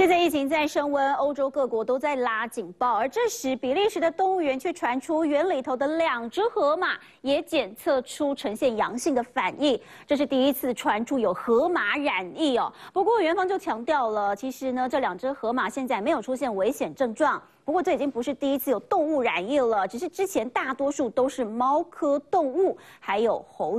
现在疫情在升温，欧洲各国都在拉警报，而这时比利时的动物园却传出园里头的两只河马也检测出呈现阳性的反应，这是第一次传出有河马染疫哦。不过园方就强调了，其实呢这两只河马现在没有出现危险症状。不过这已经不是第一次有动物染疫了，只是之前大多数都是猫科动物，还有猴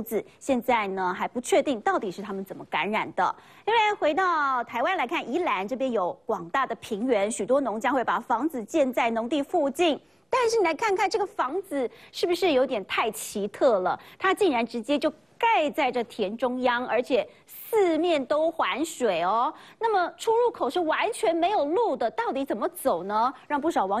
子，现在呢还不确定到底是它们怎么感染的。另外回到台湾来看，宜兰这边有广大的平原，许多农家会把房子建在农地附近，但是你来看看这个房子是不是有点太奇特了？它竟然直接就。盖在这田中央，而且四面都环水哦。那么出入口是完全没有路的，到底怎么走呢？让不少网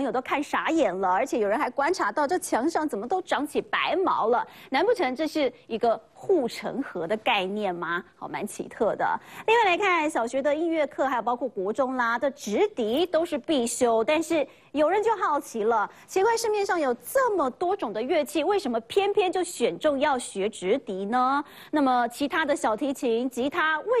友都看傻眼了。而且有人还观察到，这墙上怎么都长起白毛了？难不成这是一个护城河的概念吗？好，蛮奇特的。另外来看，小学的音乐课，还有包括国中啦的直笛都是必修，但是有人就好奇了，奇怪市面上有这么多种的乐器，为什么偏偏就选中要学直笛呢？那么其他的小提琴、吉他为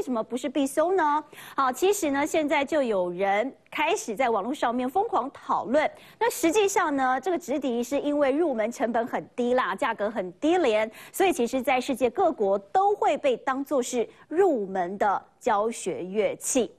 什么不是必修呢？好，其实呢，现在就有人开始在网络上面疯狂讨论。那实际上呢，这个直笛是因为入门成本很低啦，价格很低廉，所以其实在世界各国都会被当作是入门的教学乐器。